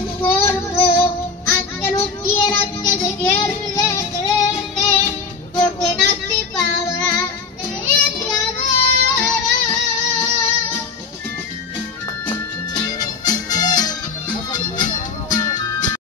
el gordo, haz que